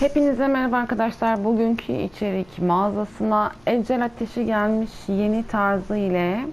Hepinize merhaba arkadaşlar. Bugünkü içerik mağazasına Ecel Ateşi gelmiş yeni tarzı ile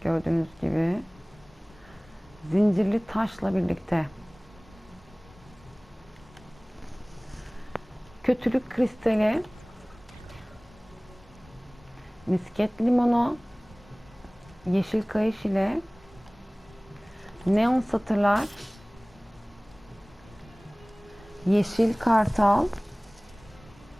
gördüğünüz gibi zincirli taşla birlikte kötülük kristali misket limonu yeşil kayış ile neon satırlar Yeşil Kartal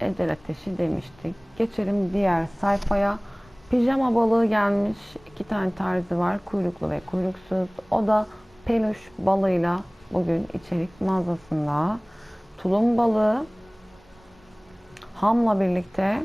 Ecel Ateşi demiştik. Geçelim diğer sayfaya. Pijama balığı gelmiş. İki tane tarzı var. Kuyruklu ve kuyruksuz. O da peluş balığıyla bugün içerik mağazasında. Tulum balığı hamla birlikte.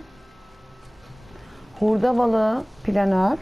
Hurda balığı planör.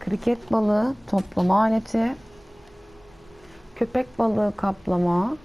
Kriket balığı toplama aleti köpek balığı kaplama,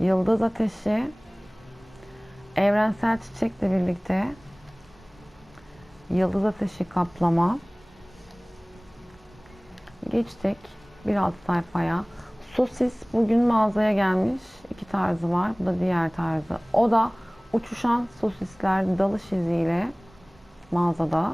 yıldız ateşi, evrensel çiçekle birlikte yıldız ateşi kaplama. Geçtik bir alt sayfaya. Sosis bugün mağazaya gelmiş. İki tarzı var. Bu da diğer tarzı. O da uçuşan sosisler dalış iziyle mağazada.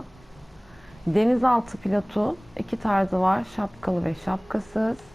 Denizaltı pilotu iki tarzı var. Şapkalı ve şapkasız.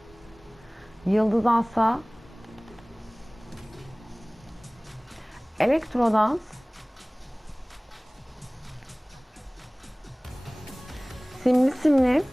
Yıldız Alsa Elektrodans Simli simli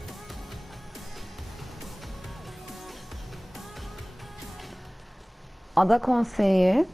Ada konseyi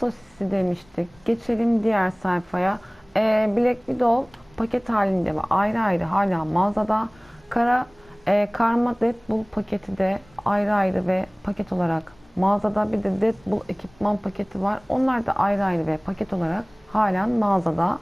Sosisi demiştik. Geçelim diğer sayfaya. Ee, Black Widow paket halinde ve ayrı ayrı hala mağazada. Kara e, Karma Deadpool paketi de ayrı ayrı ve paket olarak mağazada. Bir de Deadpool ekipman paketi var. Onlar da ayrı ayrı ve paket olarak halen mağazada.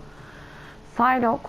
Psylocke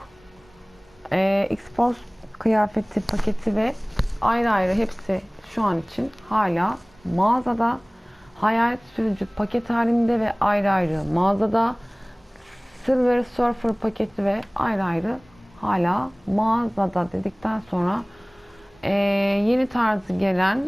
e, X-Force kıyafeti paketi ve ayrı ayrı hepsi şu an için hala mağazada. Hayalet sürücü paket halinde ve ayrı ayrı mağazada. Silver Surfer paketi ve ayrı ayrı hala mağazada dedikten sonra ee, yeni tarzı gelen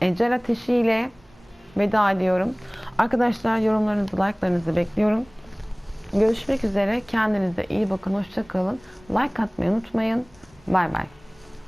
Ecel Ateşi ile veda ediyorum. Arkadaşlar yorumlarınızı, like'larınızı bekliyorum. Görüşmek üzere. Kendinize iyi bakın. Hoşça kalın. Like atmayı unutmayın. Bay bay.